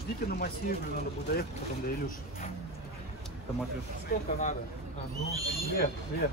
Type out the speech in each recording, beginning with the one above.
Ждите на массиве, надо будет доехать потом до Илюши. Там отрез. Сколько надо? А, ну, вверх, вверх.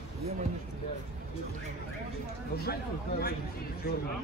Ну, желтую, черную.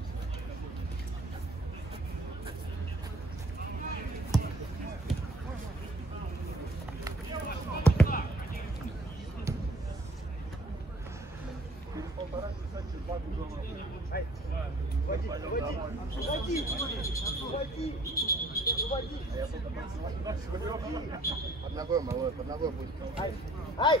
Под ногой, малой, под ногой будет. Ай! Ай!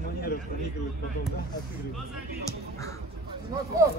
Манеры проигрывают потом, да? Отыгрывают. Тимаков!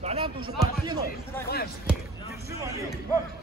Толян, ты уже подкинул. Держи, Валерий.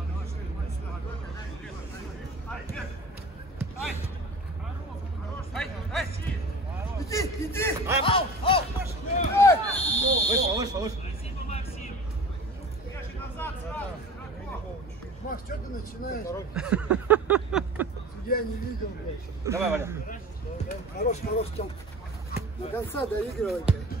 До конца доигрывай, блядь.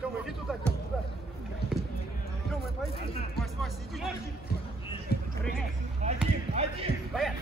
Тёма, иди туда, Тёма, туда. Тёма, пойди. Вась, Вась, иди. Один, один. Боян.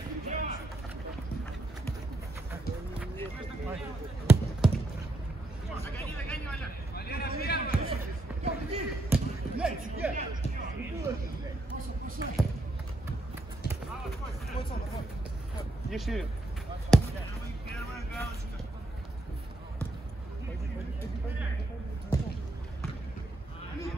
Не шире.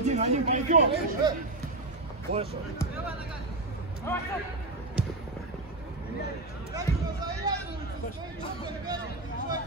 Пойдем, пойдем, один, один, пойдем.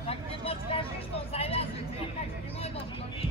Так не подскажи, что он завязывает, он как прямой должен быть.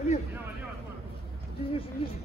Амир, иди ниже, ниже.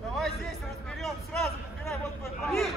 Давай здесь разберем, сразу подбирай, вот твой Амир,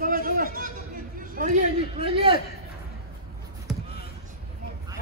Давай, давай. Правее, Ник, правее.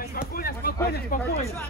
Спокойно, спокойно, спокойно.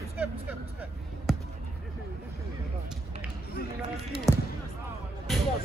Пускай, пускай, пускай. Вась,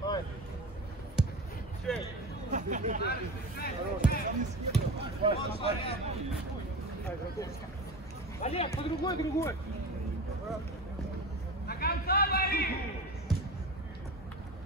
Вась, Олег, по другой, другой. До конца бори!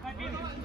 Хорош,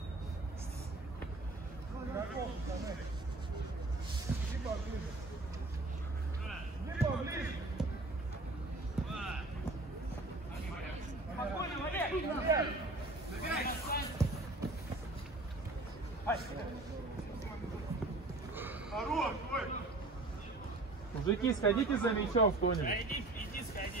Мужики, сходите за мячом кто-нибудь. Иди, иди сходи,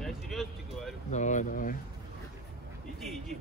Я серьезно тебе говорю. Давай, давай. Иди, иди.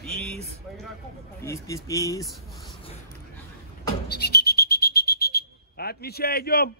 Пис. Пис, пис, пис. От мяча идем.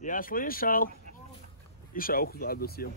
Я слышал. И шауху заодно съем.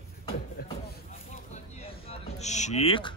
Чик.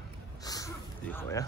Тихо, я.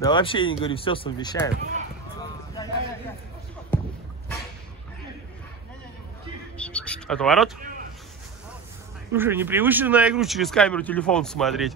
Да вообще я не говорю, все совмещаем. Отворот. Слушай, непривычно на игру через камеру телефон смотреть.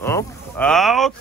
Оп, аут.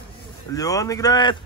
Леон играет.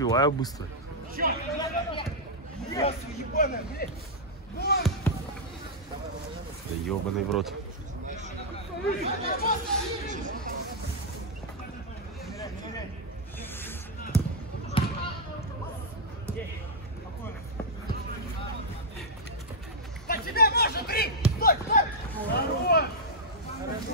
успеваю быстро.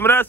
Вводим раз.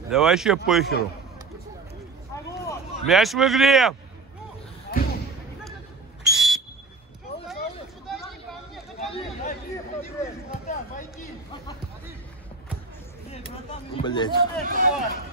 Да вообще похеру. Мяч в игре. Блять.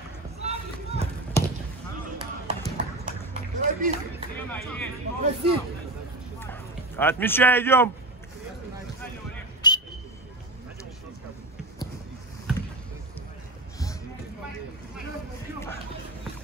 От мяча идем.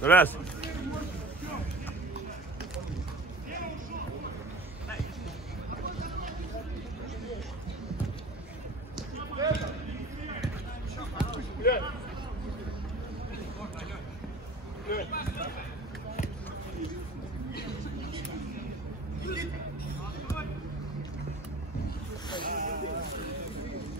Раз.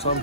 Что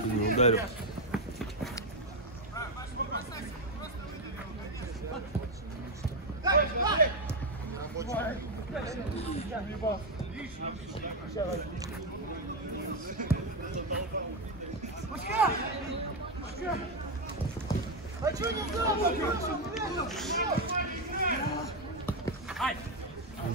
сам ты не ударил?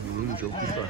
Ну ничего, вкусно.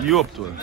Ёб твою.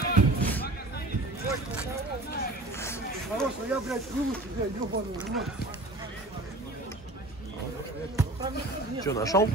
Что, нашел?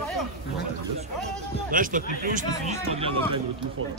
Знаешь, так непривычно сидеть, смотря на камеру телефона.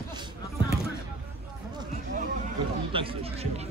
Как не так себя ощущаешь.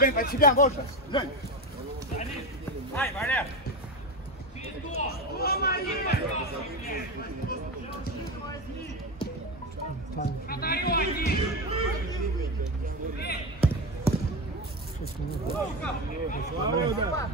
Лень, под себя можно. Лень. Ай, Валя!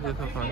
Где-то там.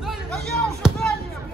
Да я уже дальше,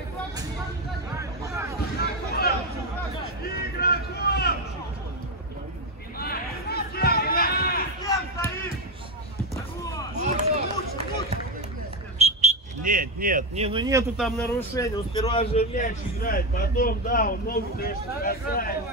Нет, нет, не, ну нету там нарушений. Он сперва же мяч играет, потом, да, он ногу, конечно, бросает.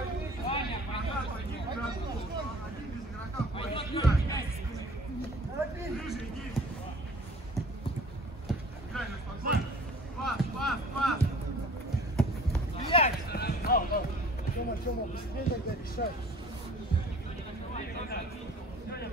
Тема, быстрее тогда решай.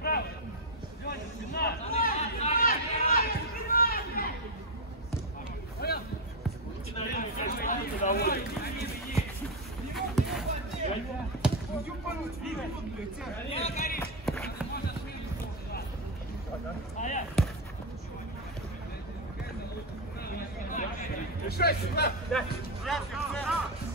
Право! Сегодня 17!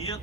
Нет.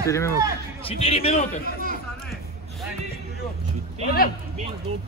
Четыре минуты. Четыре минуты. Четыре минуты.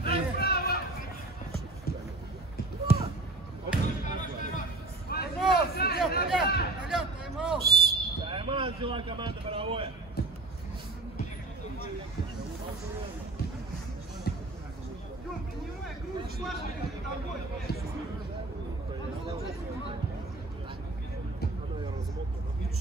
Тайм-аут взяла команда Боровое.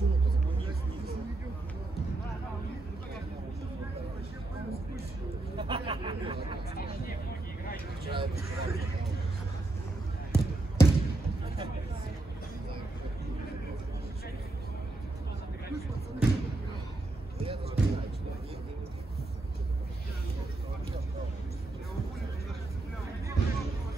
Я уйдет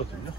у меня.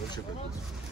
Вообще как бы. Бахтияр,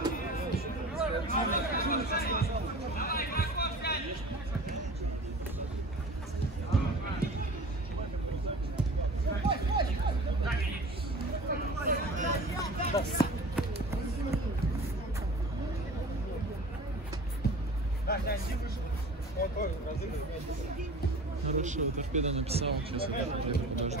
Хорошего торпеда написал, сейчас я пойду подожду.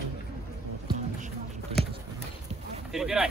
Вот, к нам решим, уже точно скажу. Перебирай.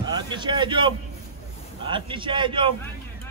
Отвечай, идем. Отвечай, идем.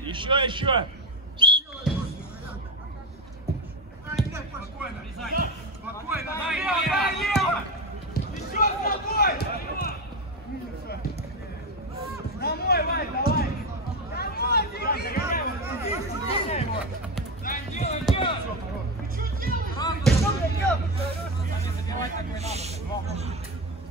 Еще, еще.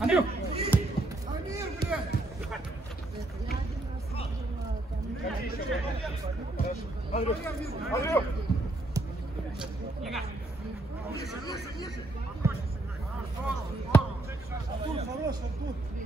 Андрюх!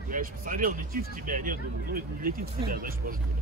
Я еще посмотрел, летит в тебя, нет, думаю, ну летит в тебя, значит может быть.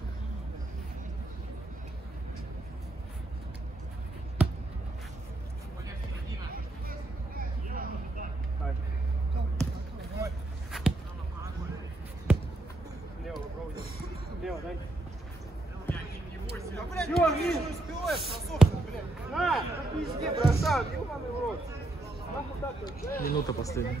Минута последняя.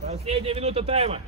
Последняя минута тайма.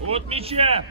Вот мяча.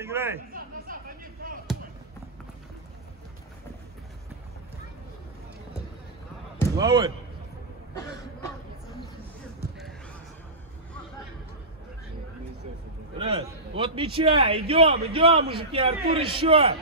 Играй. Головой. Раз. Вот мяча, идем, идем, мужики, Артур еще. А,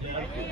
не Артур.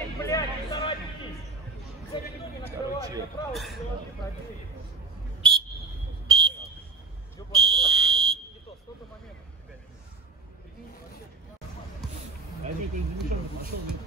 А это ты не мешал, не мешал, нет?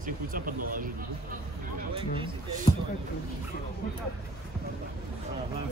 Всех хуйца под наложили. Ага.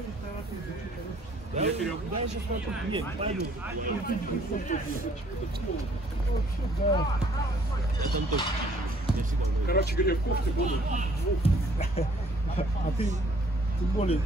Да, я вперед. Да, сейчас вокруг. Нет, пойду. Это он точно. Я всегда говорю. Короче говоря, в кофте буду двух. А ты тем более.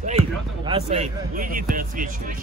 Саид, а Саид, уйди ты отсвечиваешь.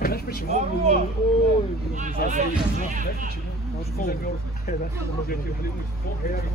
Знаешь почему? Ой, блин. Знаешь почему? Потому что замерз. Я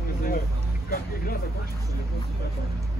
не знаю, как игра закончится, я просто так.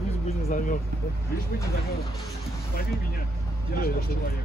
Лишь бы не замерз. Лишь бы не замерз. Пойми меня. Я же человек.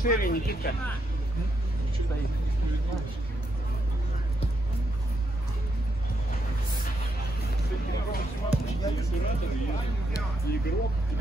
Шире, Никитка. И игрок,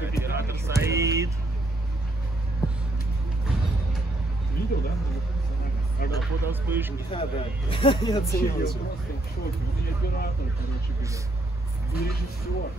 Оператор Саид. Видел, да? Ага, фото вспышки. Я оценил. Я просто и оператор, короче говоря. И режиссер.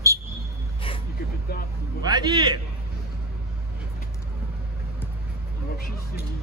И капитан. и Води! И вообще семьи.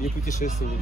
И путешествовали.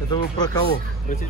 Это вы про кого? Вот я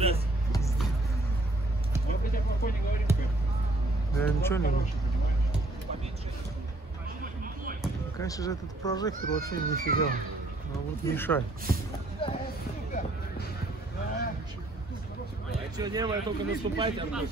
тебе плохой не говорим, как. Я ничего не говорю. Конечно же, этот прожектор вообще нифига. А вот мешай. А что, не, только наступать, Артур?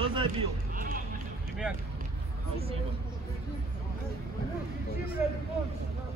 Кто забил?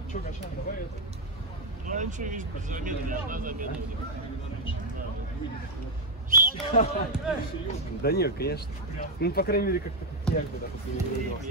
Че, Гошан, давай это. Ну, а ничего, видишь, замена, нужна замена. Да нет, конечно. Ну, по крайней мере, как-то как я когда тут не выигрался.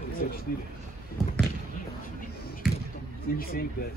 54. Или 75.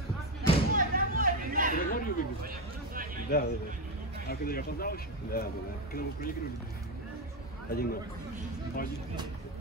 Переговорили выиграть? Да, да, да. А когда я опоздал еще? Да, да, да. Когда вы проиграли? Один ноль.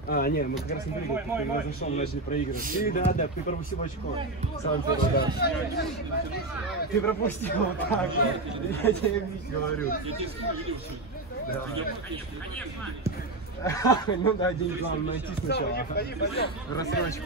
А, не, мы как раз не ты когда зашел, мы начали проигрывать. Ты, да, да, ты пропустил очко. Сам первый, да. Ты пропустил вот так. Я тебе говорю. Я тебе скину видео все. Ну да, день главное найти сначала. Рассрочку.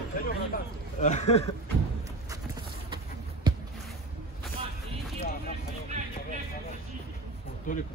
Толик.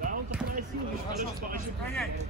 Да, он-то просил, лишь, короче, ощущение.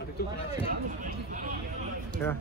А ты кто? Я.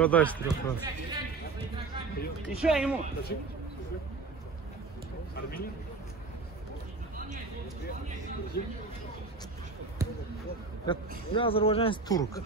Угадай с трех раз. Еще ему. Армения? Я, азербайджанец турк.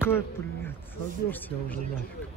Какой, блядь, собьешься уже нафиг.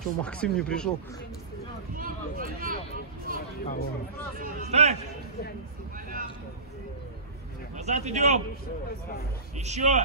Что, Максим не пришел? А, ладно. Встань! Назад идем! Еще!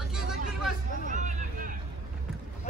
Закинь, закинь, Вась!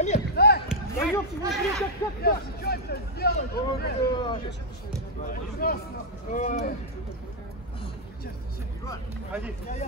Блядь, сейчас дойду,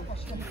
посчитаю.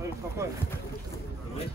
Ой, Спокойно.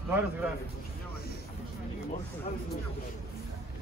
Давай разыграем.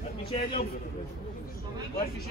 Отмечай, идем. Вась, еще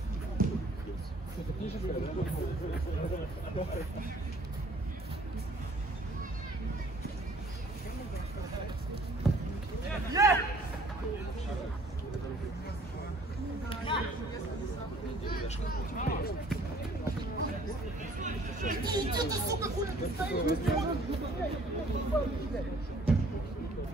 чемпион.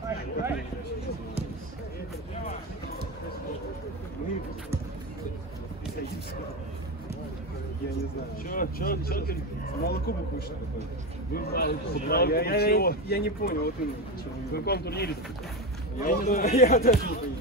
Таня, я! Я не знаю. Че, че, че ты? Молоко буквишь такое. Я, Я, я, чего? я, я не понял, вот именно. В каком турнире? Я, не знаю, я даже не понял.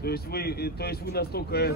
То есть вы, э, то есть вы настолько э,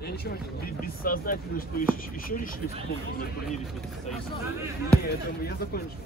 бе- бессознательны, что еще, еще решили в каком-то турнире состоится? Не, это я закончил.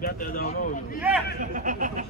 Ребята, я давно увидел.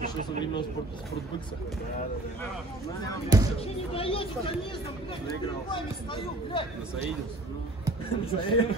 Еще со времен спорт, спортбыкса. Вообще не даете коммунистам, блядь, я руками стою, блядь. Насоедился.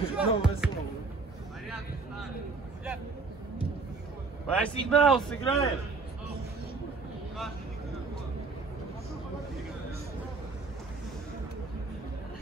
Слово. По сигнал сыграем.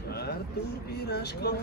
Артур Пирожков.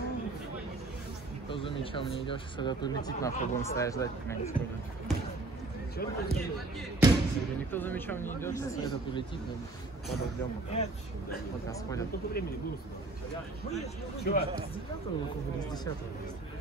Кто за мячом не идет, сейчас этот улетит нахуй, будем стоять ждать, пока не скажу. Никто за мячом не идет, сейчас этот улетит, но подождем, пока сходят. Сколько времени было? С 9 выходили, с 10 У нас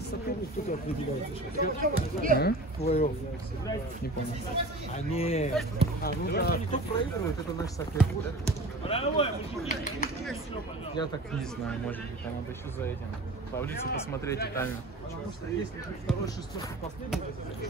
соперник тут определяется сейчас. Не понял. А не, а ну да, кто проигрывает, это наш соперник? Я так не знаю, может быть, там надо еще за этим таблицу посмотреть детально.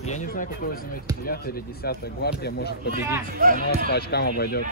Я не знаю, какой займете, 9 или 10 гвардия может победить, она вас по очкам обойдет.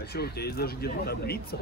А что, у тебя есть даже где-то таблица?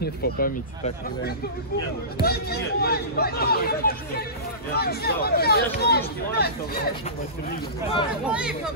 Нет, по памяти так играем.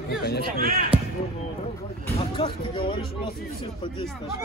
Ну, конечно, есть. А как ты говоришь, у нас у всех по 10 очков?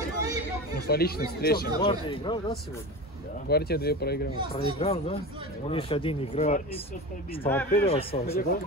Ну, по личной встрече. Гвардия играл, да, сегодня? Гвардия две проигрывает. Проиграл, да? У них один игра с Торпедо остался, да?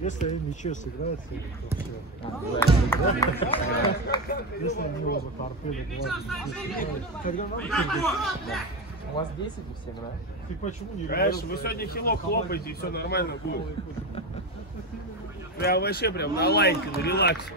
Если они ничего сыграют, то все. Да. Если они оба Торпедо сыграют, тогда нам. У вас 10 у всех, да? Ты почему не Конечно, вы сегодня хило хлопаете, и все нормально будет. Прям вообще прям на лайке, на релаксе.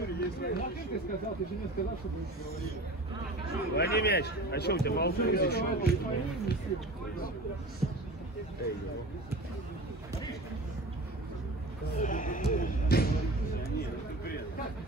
Гони мяч. А что, у тебя молчок здесь?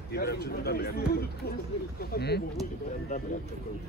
Ты прям что-то добряк такой. М? Добряк такой.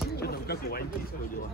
Что там, как у Ваньки дела?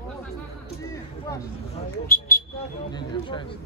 Не, не общаюсь.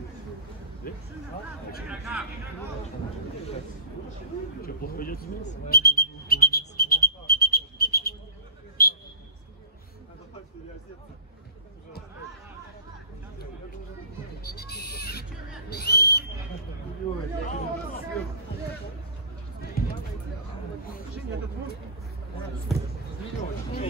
Что, плохо идет? Если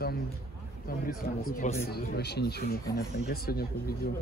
Там таблицу надо смотреть. Вообще ничего не понятно. Я сегодня победил.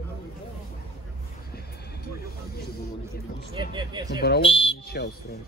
Ну, Боровой ничья устроил.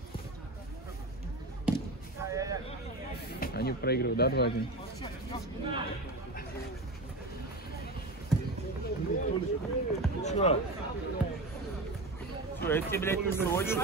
Они проигрывают, да, 2-1? Что? Тебе, блядь, не сводил?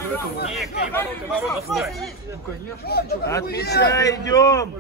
Отмечай, идем!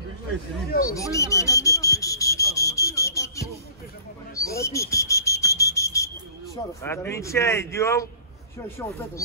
Отмечай, идем! Еще, еще вот это.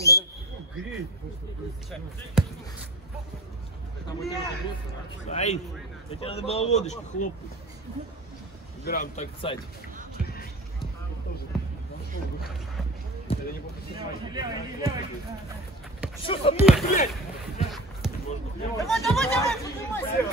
Ай, я тебе надо было водочку хлопнуть. Грамм так цать. Что со мной, блядь? Давай, давай, давай, поднимайся.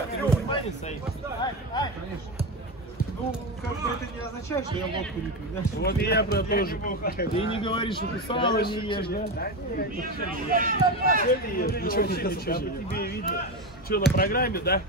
Ну, как бы это не означает, что я водку не пью, да? Вот и я про то же. Ты не говоришь, что ты сало не ешь, да? Что ты ешь? Ничего не ешь. А по тебе видно. Что, на программе, да?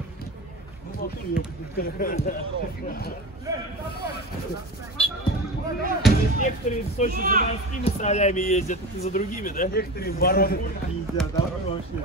Некоторые в Сочи за морскими солями ездят, а ты за другими, да? Некоторые барабульки едят, да, вообще.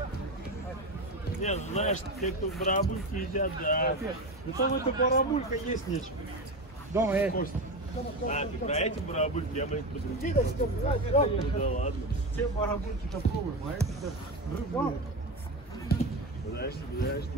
Не, ну знаешь, те, кто барабульки едят, да. Ну там это барабулька есть нечего. Дома есть. Кость. А, ты про эти барабульки, я, блядь, по другим. Ну да ладно. Все барабульки-то пробуем, а эти рыбные. Подожди, подожди.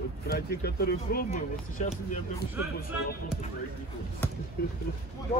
Вот про те, которые пробуем, вот сейчас у меня прям еще больше вопросов возникло.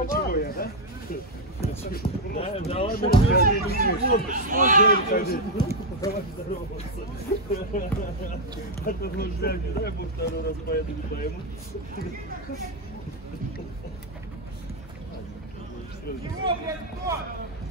Чего я, да? Да, да ладно, Давай здороваться. А то ну жаль, давай я второй раз поеду, не пойму.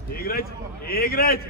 Играть! Играть!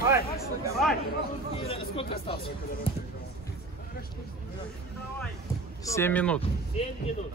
Ай, ай! Семь минут. 7 минут.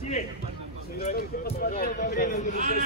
Семь.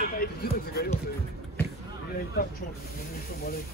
Отойди. Я и так черт, мне еще болит.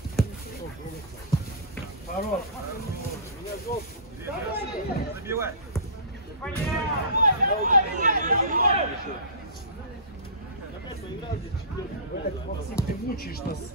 Блядь, Максим, ты мучаешь нас.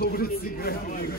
Улицы играем.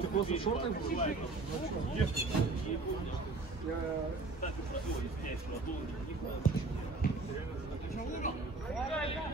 Ты просто в шортах был?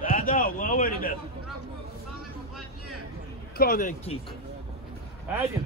Да, да, угловой, ребят. Корнер кик. Один.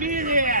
Фамилия!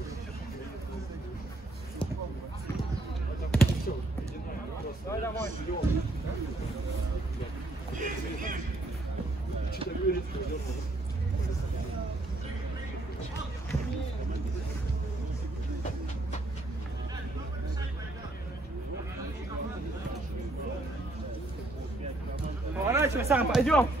Поворачивай сам, пойдем.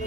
Ты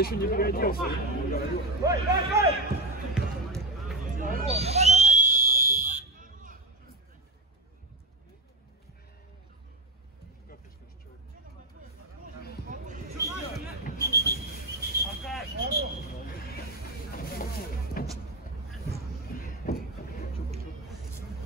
еще не пригодился.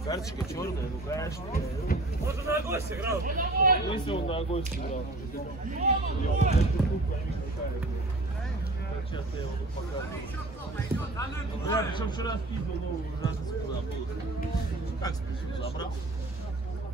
Карточка черная, ну конечно. Он же на огонь сыграл. Если он на огонь сыграл. Сейчас я его тут покажу. Я причем вчера спиздил новую ужасность куда был. Как спиздил? Забрал.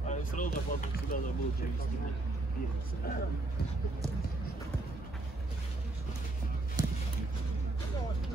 А я сразу заплатил сюда забыл привезти.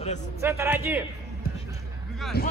Раз. Центр один. Эй,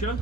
Вот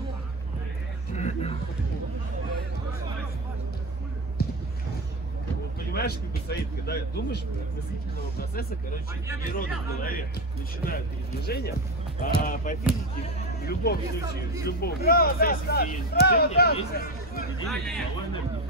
Понимаешь, как бы стоит, когда думаешь мыслительного процесса, короче, нейроны в голове начинают движение, а по физике в любом случае, в любом процессе, где есть движение, есть поведение головой энергии.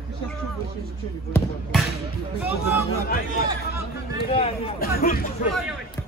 А я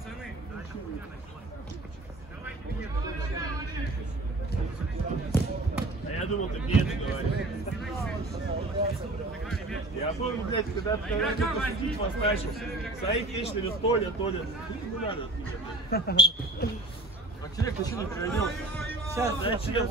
думал, ты меньше говоришь. Я помню, блядь, когда ты посетить поставил, Саид вечно говорит, Толя, Толя, ну надо от меня, блядь. А человек ты что не приводил? Сейчас, да, человек,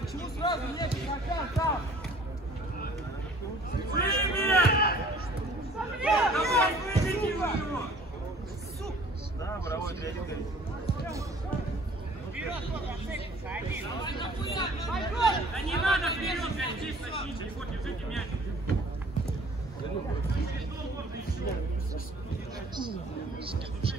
Почему сразу нет игрока там? Время! Давай, да, мировой тренинг. Да не надо вперед, здесь тащите. Егор, держите мяч.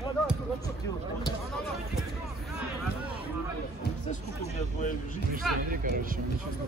Да, да, да, знаешь, сколько у меня твоей жизни в стране, короче, мне честно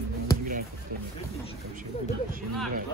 не играют вообще вообще не играют.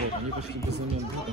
Вот, они почти без замен там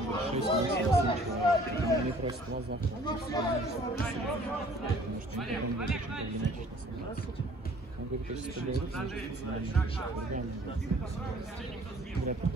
Мне просто мозг Потому что не он говорит, что если поговорить, то не Ребята,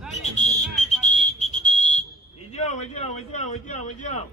Идем, идем, идем, идем, идем.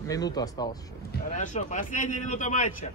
Минута осталась еще. Хорошо, последняя минута матча.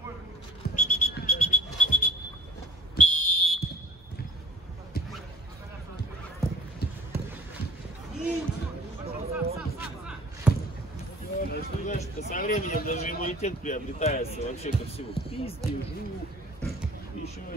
Знаешь, со временем даже иммунитет приобретается вообще ко всему. Пиздежу,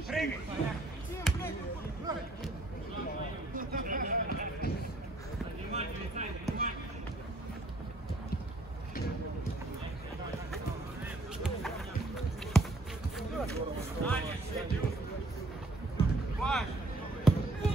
Прыгай!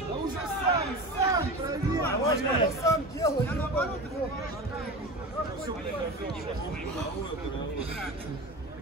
Да уже сам, сам проверь. А вот я сам делаю. Я наоборот, это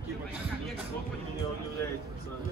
меня удивляет.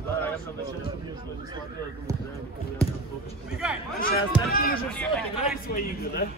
Да, я сам начал что не смотрел, я думал, реально, когда я там топочку. Сейчас, Таркин уже все, играет свои игры, да?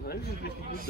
Знаешь, что здесь не будет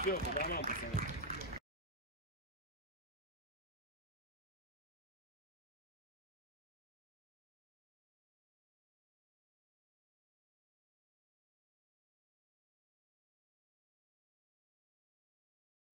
Все, по домам, пацаны.